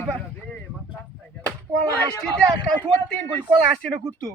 বা কলা গাছটি দিয়ে কাউ করতেন কই কলা আসছে না কুত্তু।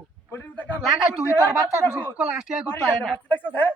লাগাই তুই তোর বাচ্চা খুশি। কলা আয় করতে হয় না।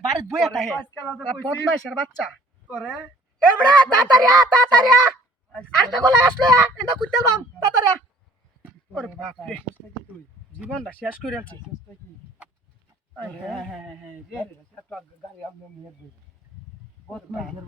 বাড়িতে বইয়া থাকে। বদমাইশের বাচ্চা। এবড়া তাড়াতাড়ি আ তাড়াতাড়ি আ আরেকটা কলা আসলে এটা কুত্তে বাম। তাড়াতাড়ি আ ওরে বাপ রে জীবনটা শেষ করে আছি হ্যাঁ হ্যাঁ হ্যাঁ হ্যাঁ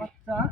বাচ্চারা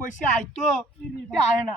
কইছে আইতো আয় না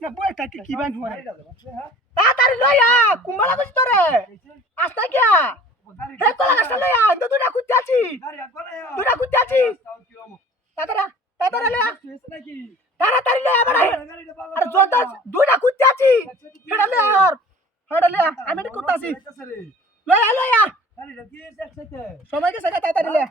না বই থাকে কি বান হরে তাড়াতাড়ি লই আ কুম্বালা কইছ তোরে আস্তা গিয়া হে কলা গাছটা লই আ তো দুটা কুত্তে আছি দুটা কুত্তে আছি তাড়াতাড়ি তাড়াতাড়ি লই আ তাড়াতাড়ি লই আ বড় আরে জলটা দুটা কুত্তে আছি হেডা লই আর হেডা লই আ আমি এটা কুত্তে আছি লই আ লই আ সময় গেছে তাড়াতাড়ি লই আ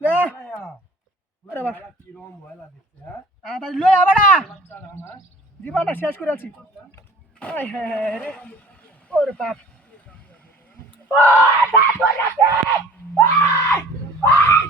আ আরে বাবা তাড়াতাড়ি লই আ। জীবনটা শেষ করে আছি হ্যাঁ হ্যাঁ ওরে বাপ। ওই দাঁত পড়ে আছে ওই ওই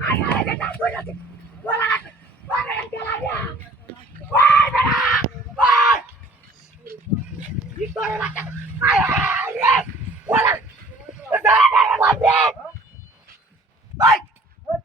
আয় আয় রে দাঁত পড়ে আছে ওলা ওলা গেলা দিয়া ওই বেড়া ওই ভিতরে বাচ্চা আয় আয় রে ওলা দাঁড়া দাঁড়া বাজে ওই ওই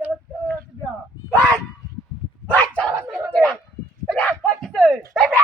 ওই ওই চলো বাচ্চা দিয়া এটা হচ্ছে এটা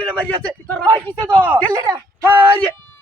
বাবা মারিয়াছে তোর ভাই কিসে তো গেলে রে হ্যাঁ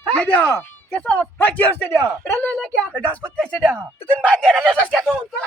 রে দিয়া কেসা হ্যাঁ কি হচ্ছে দিয়া এটা লই লে কিয়া ডাস করতে এসে দিয়া তুই বান্ধে রে লেসস কে তুই? কলা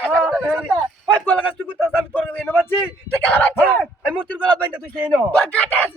ভাই কোলা গাছ তুই কোথাও আমি তোর এনে বাচ্চি তুই কেলা বাচ্চা এই মূর্তির গলা বাইন্দা তুই সেই নো তোর গাটাস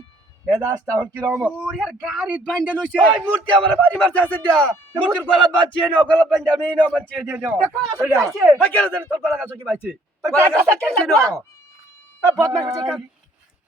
এ দাস টাউন কি রকম ওর ইয়ার গাড়ি বান্ধে লইছে। ওই মূর্তি আমার বাড়ি মারতে আছে দিয়া। মূর্তির গলা বাচ্চি এনো গলা বাইন্দা আমি দিয়ে তে কলা গাছ খাইছে ভাই কেন জানি তোর গলা গাছ কি বাইছে তোর গলা গাছ কে কি? নো বদমাশ কাম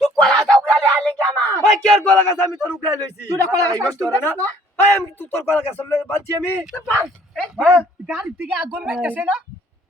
তুই কলা গাছ উগড়ালে আলি জামা ভাই কে কলা গাছ আমি তোর উঠাই লইছি? তুই না কলা গাছ নষ্ট করে না? ভাই আমি তুই তোর কলা গাছ বাচ্চি আমি। তো পাস। হ্যাঁ? গাড়ি থেকে আগুন লাগতেছে না?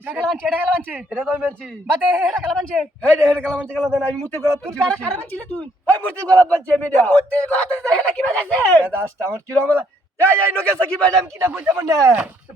আমি আমি আমি আমার কিরম এই এই নকে সকি ভাই আমি কিনা কইতে মানে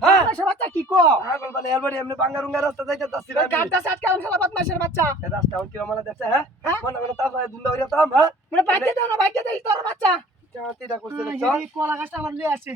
হ্যাঁ? বদমাশের বাচ্চা কি কো? পাগল বলে এরবারে এমনি বাঙ্গারুঙ্গা রাস্তা যাইতে তাসি তোর গাড়টা সাত কালাম শালা বদমাশের বাচ্চা? এ দাসটা আমার কিরম দেখছে হ্যাঁ? হ্যাঁ? মনে মনে তাপ দুন্দা হইরা তাম হ্যাঁ? মানে বাইকে দাও না বাইকে দাও তোর বাচ্চা। চাঁতিটা করতে দেখছ? যে কলা গাছটা আমার লয়ে আছে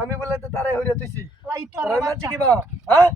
আমি বলে তো তারে হইরা তুইছি লাই তোর বাচ্চা। কি বা হ্যাঁ?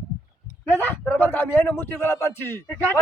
লে যা। তোর বাচ্চা আমি এই না গলা পাচ্ছি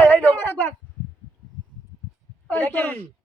এই নো।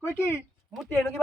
কই কি? মূর্তি এই কি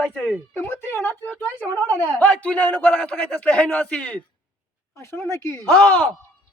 তুই মুতি না তুই তুই আইছ মনে ওড়া না। ওই তুই না এনে গলা গাছ লাগাইতেছলে হেই নো আসি আসলে নাকি? হ্যাঁ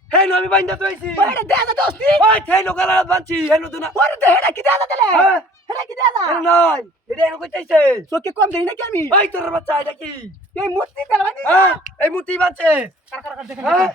হেই নো আমি বাইন্দা তুইছি ওরে দে দে দোস্তি ওই হেই নো গলা বাঁচি হেই নো তুই না। ওরে দে হেডা কি দে দে হ্যাঁ। হেডা কি দে দে এর নাই এটা এনে কইতাইছে। তোকে কম দেই নাকি আমি? ওই তোর বাচ্চা এটা কি? এই মূর্তি কালা বানি হ্যাঁ এই মূর্তি বাঁচে কার কার কার দেখে হ্যাঁ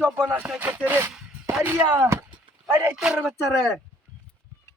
সব বনাস নাই করতে রে। আরিয়া আরে তোর বাচ্চা রে।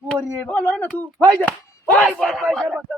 ওরে বল না তুই। ভাই ওই বল ভাই বাচ্চা